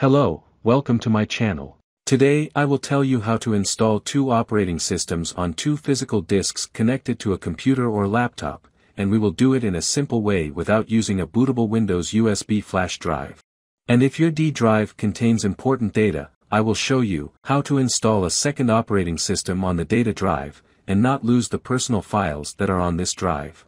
Hello, welcome to my channel. Today I will tell you how to install two operating systems on two physical disks connected to a computer or laptop, and we will do it in a simple way without using a bootable Windows USB flash drive. And if your D drive contains important data, I will show you how to install a second operating system on the data drive, and not lose the personal files that are on this drive.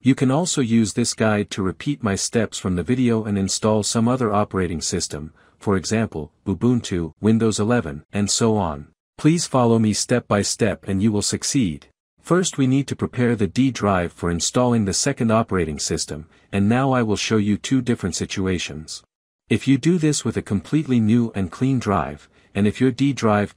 You can also use this guide to repeat my steps from the video and install some other operating system, for example, Ubuntu, Windows 11, and so on. Please follow me step by step and you will succeed. First we need to prepare the D drive for installing the second operating system, and now I will show you two different situations. If you do this with a completely new and clean drive, and if your D drive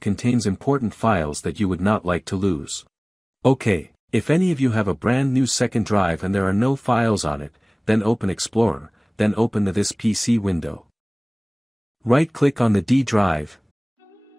contains important files that you would not like to lose. Okay, if any of you have a brand new second drive and there are no files on it, then open Explorer, then open the This PC window. Right-click on the D drive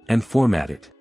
and format it.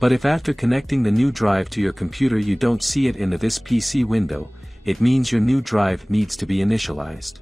But if after connecting the new drive to your computer you don't see it in the This PC window, it means your new drive needs to be initialized.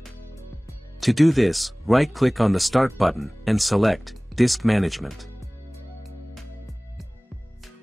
To do this, right-click on the Start button and select Disk Management.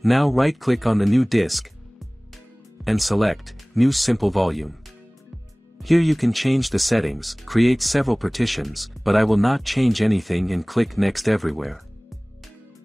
Now right-click on the new disk and select New Simple Volume. Here you can change the settings, create several partitions, but I will not change anything and click Next everywhere.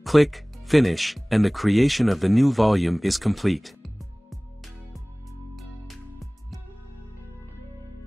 Click Finish, and the creation of the new volume is complete.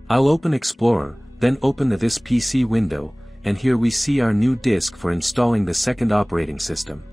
I'll open Explorer, then open the This PC window, and here we see our new disk for installing the second operating system.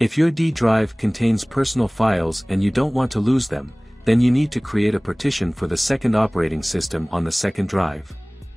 If your D drive contains personal files and you don't want to lose them, then you need to create a partition for the second operating system on the second drive.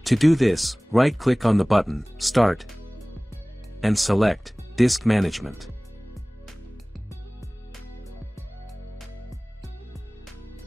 To do this, right-click on the button, Start, and select, Disk Management.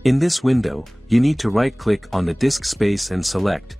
In this window, you need to right-click on the disk space and select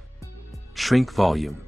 Shrink Volume.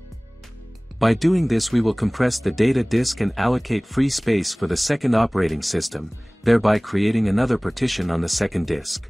By doing this we will compress the data disk and allocate free space for the second operating system, thereby creating another partition on the second disk.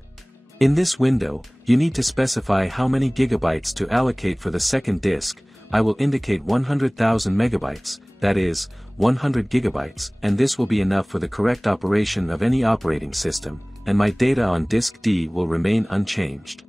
In this window, you need to specify how many gigabytes to allocate for the second disk, I will indicate 100,000 megabytes, that is, 100 gigabytes, and this will be enough for the correct operation of any operating system, and my data on disk D will remain unchanged.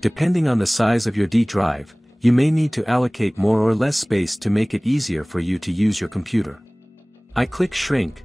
Depending on the size of your D drive, you may need to allocate more or less space to make it easier for you to use your computer. I click Shrink,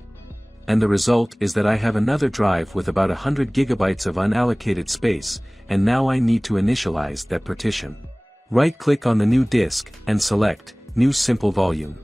and the result is that I have another drive with about 100 gigabytes of unallocated space, and now I need to initialize that partition. Right-click on the new disk, and select, New Simple Volume.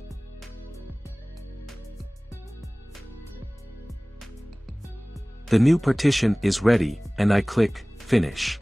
The new partition is ready, and I click, Finish.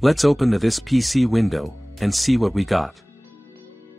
Let's open the This PC window, and see what we got.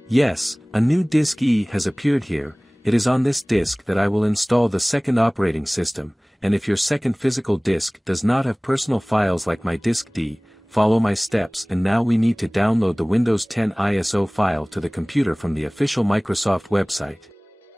Yes, a new disk E has appeared here, it is on this disk that I will install the second operating system, and if your second physical disk does not have personal files like my disk D, follow my steps and now we need to download the Windows 10 ISO file to the computer from the official Microsoft website.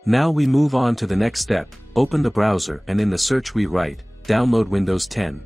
Now we move on to the next step, open the browser and in the search we write, download Windows 10.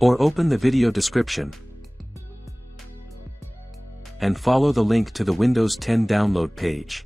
Or open the video description, and follow the link to the Windows 10 download page.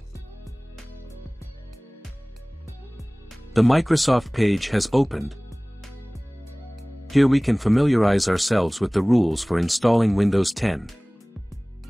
The Microsoft page has opened, here we can familiarize ourselves with the rules for installing Windows 10.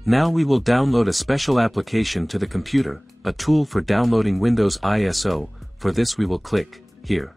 Now we will download a special application to the computer, a tool for downloading Windows ISO, for this we will click, here.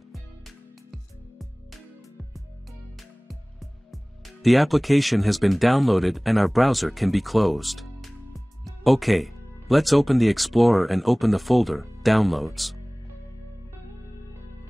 The application has been downloaded and our browser can be closed. OK. Let's open the Explorer and open the folder, Downloads.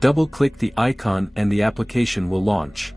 Double-click the icon and the application will launch.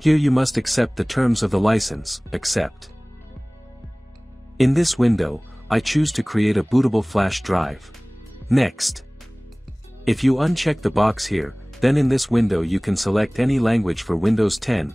Here you must accept the terms of the license, accept. In this window, I choose to create a bootable flash drive. Next. If you uncheck the box here, Then in this window you can select any language for Windows 10.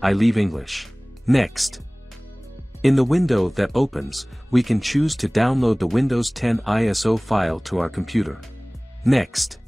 I leave English. Next. In the window that opens, we can choose to download the Windows 10 ISO file to our computer. Next.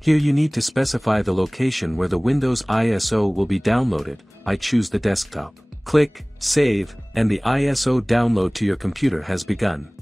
Here you need to specify the location where the Windows ISO will be downloaded, I choose the desktop. Click, Save, and the ISO download to your computer has begun.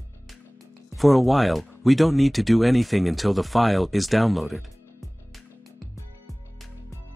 For a while, we don't need to do anything until the file is downloaded.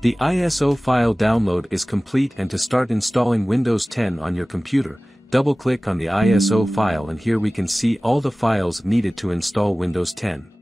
The ISO file download is complete and to start installing Windows 10 on your computer, double-click on the ISO hmm. file and here we can see all the files needed to install Windows 10.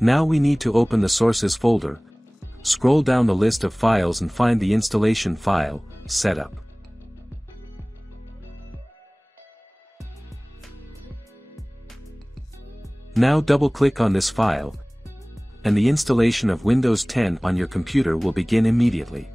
Now we need to open the sources folder, scroll down the list of files and find the installation file, setup. Now double-click on this file, and the installation of Windows 10 on your computer will begin immediately.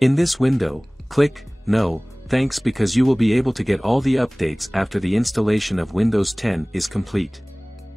In this window, click, No, thanks because you will be able to get all the updates after the installation of Windows 10 is complete.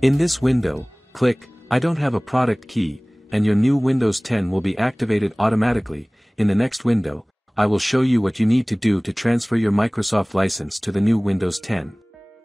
In this window, click, I don't have a product key, and your new Windows 10 will be activated automatically. In the next window, I will show you what you need to do to transfer your Microsoft license to the new Windows 10.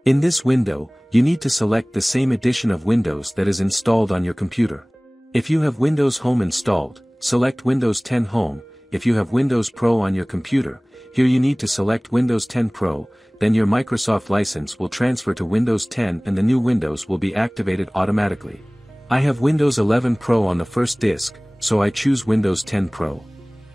In this window, you need to select the same edition of Windows that is installed on your computer. If you have Windows Home installed, select Windows 10 Home, if you have Windows Pro on your computer, here you need to select Windows 10 Pro, then your Microsoft license will transfer to Windows 10 and the new Windows will be activated automatically. I have Windows 11 Pro on the first disk, so I choose Windows 10 Pro.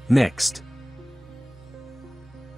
Next.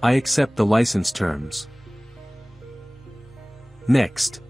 I accept the license terms. Next.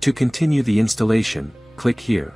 To continue the installation, click here.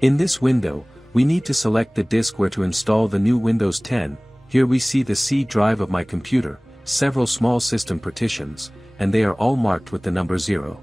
In this window, we need to select the disk where to install the new Windows 10, here we see the C drive of my computer, several small system partitions, and they are all marked with the number 0.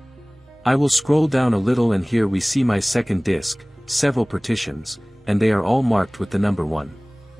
I will scroll down a little and here we see my second disk, several partitions, and they are all marked with the number 1.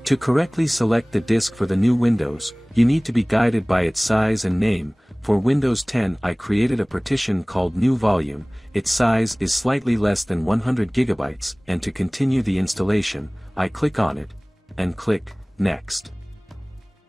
To correctly select the disk for the new Windows, you need to be guided by its size and name, for Windows 10 I created a partition called New Volume, its size is slightly less than 100 gigabytes, and to continue the installation, I click on it, and click, Next.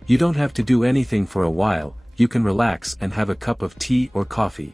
You don't have to do anything for a while, you can relax and have a cup of tea or coffee.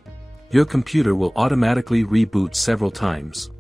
Your computer will automatically reboot several times.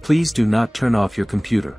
Please do not turn off your computer.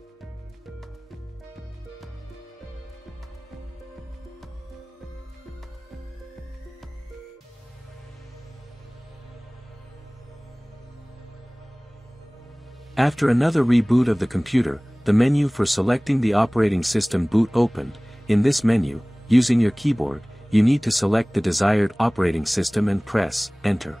After another reboot of the computer, the menu for selecting the operating system boot opened, in this menu, using your keyboard, you need to select the desired operating system and press Enter.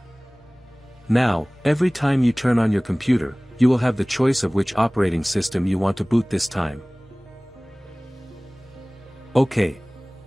Now, every time you turn on your computer, you will have the choice of which operating system you want to boot this time. OK.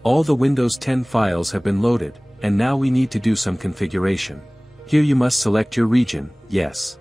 All the Windows 10 files have been loaded, and now we need to do some configuration. Here you must select your region, yes.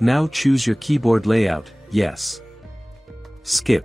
Now choose your keyboard layout, yes. Skip.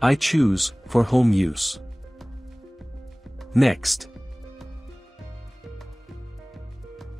I choose, for home use. Next.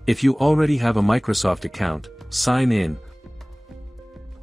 If you already have a Microsoft account, sign in,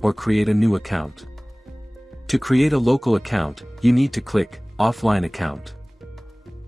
or create a new account. To create a local account, you need to click, Offline Account.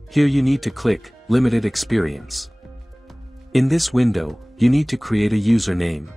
Here you need to click, Limited Experience. In this window, you need to create a username.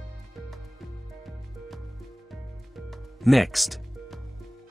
Next.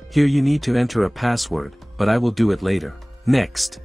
Here you need to enter a password, but I will do it later. Next.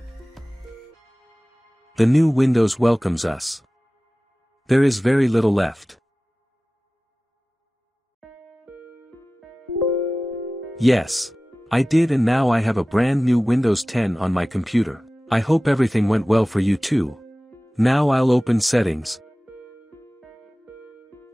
The new Windows welcomes us. There is very little left. Yes. I did and now I have a brand new Windows 10 on my computer. I hope everything went well for you too. Now I'll open settings,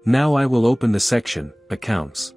now I will open the section, Accounts.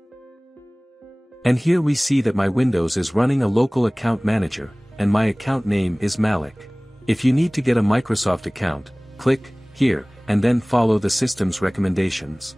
And here we see that my Windows is running a local account manager, and my account name is Malik. If you need to get a Microsoft account, click, here, and then follow the system's recommendations.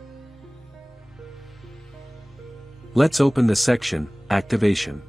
Let's open the section, Activation.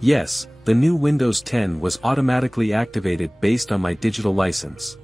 Yes, the new Windows 10 was automatically activated based on my digital license.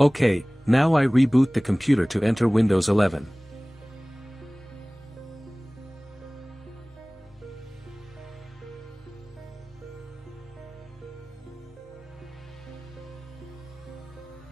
Okay, now I reboot the computer to enter Windows 11.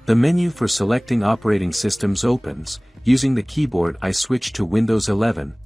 The menu for selecting operating systems opens, using the keyboard I switch to Windows 11,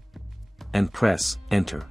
and press Enter.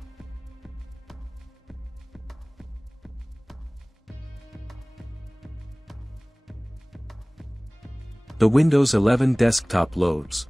The Windows 11 desktop loads.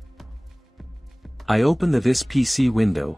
I open the This PC window,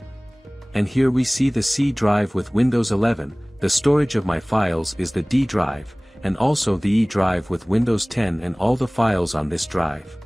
and here we see the C drive with Windows 11, the storage of my files is the D drive, and also the E drive with Windows 10 and all the files on this drive.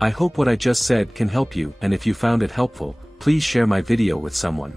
I hope what I just said can help you and if you found it helpful, please share my video with someone.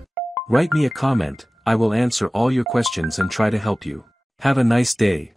Write me a comment, I will answer all your questions and try to help you. Have a nice day.